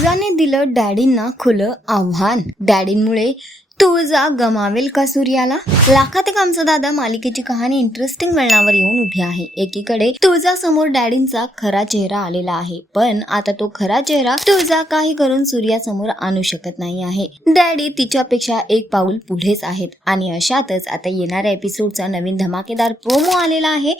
तुळजाने दिलं डॅडींना खुलं आव्हान. डॅडींमुळे तुळजा गमावेल का सूर्याला लाखात एक आमचा दादा मालिकेची कहाणी इंटरेस्टिंग वळणावर येऊन उभी आहे. एकीकडे तुळजा समोर डॅडींचा खरा चेहरा आलेला आहे. पण आता तो खरा चेहरा तुळजा काही करून सूर्यासमोर आणू शकत नाही आहे. डॅडी तिच्यापेक्षा एक पाऊल पुढेच आहेत. आणि अशातच आता येणाऱ्या एपिसोडचा नवीन धमाकेदार प्रोमो आलेला आहे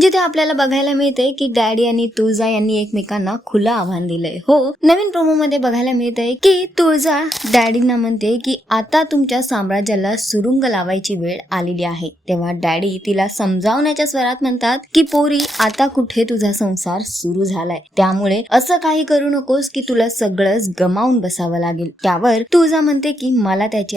जिथे आपल्याला बघायला मिळते की डॅडी आणि तुळजा यांनी एकमेकांना खुलं आव्हान दिलंय. हो नवीन प्रोमो मध्ये बघायला मिळतंय की तुळजा डॅडींना म्हणते की आता तुमच्या साम्राज्याला सुरुंग लावायची वेळ आलेली आहे. तेव्हा डॅडी तिला समजावण्याच्या स्वरात म्हणतात की पोरी आता कुठे तुझा संसार सुरू झालाय? त्यामुळे असं काही करू नकोस की तुला सगळंच गमावून बसावं लागेल. त्यावर तुझा म्हणते की मला त्याची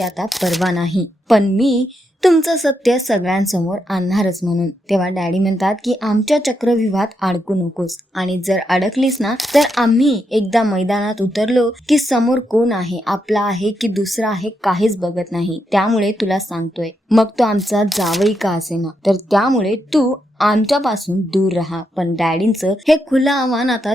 आता पर्वा नाही. पण मी तुमचं सत्य सगळ्यांसमोर आणणारच म्हणून. तेव्हा डॅडी म्हणतात की आमच्या चक्रव्यूहात अडकू नकोस. आणि जर अडकलीस ना तर आम्ही एकदा मैदानात उतरलो की समोर कोण आहे? आपला आहे की दुसरा आहे काहीच बघत नाही. त्यामुळे तुला सांगतोय मग तो आमचा जावई का असे ना तर त्यामुळे तू आमच्यापासून दूर राहा. पण डॅडींचं हे खुलं आव्हान आता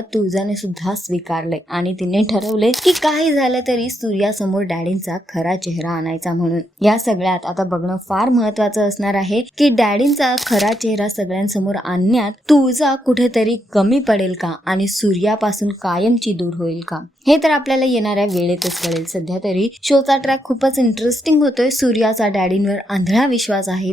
तुळजाने सुद्धा स्वीकारलंय. आणि तिने ठरवले की काही झालं तरी सूर्यासमोर डॅडींचा खरा चेहरा आणायचा म्हणून. या सगळ्यात आता बघणं फार महत्वाचं असणार आहे की डॅडींचा खरा चेहरा सगळ्यांसमोर आणण्यात तुळजा कुठेतरी कमी पडेल का? आणि सूर्यापासून कायमची दूर होईल का? हे तर आपल्याला येणाऱ्या वेळेतच कळेल. सध्या तरी शोचा ट्रॅक खूपच इंटरेस्टिंग होतोय. सूर्याचा डॅडींवर आंधळा विश्वास आहे.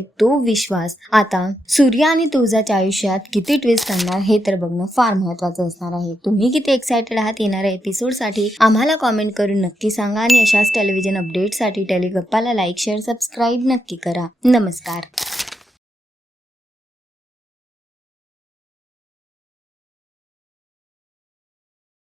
तो विश्वास आता सूर्या आणि तुळजाच्या आयुष्यात किती ट्विस्ट आणणार हे तर बघणं फार महत्वाचं असणार आहे. तुम्ही किती एक्सायटेड आहात येणाऱ्या एपिसोडसाठी आम्हाला कॉमेंट करून नक्की सांगा आणि अशाच टेलिव्हिजन अपडेटसाठी टेलिगप्पाला लाईक शेअर सबस्क्राईब नक्की करा. नमस्कार.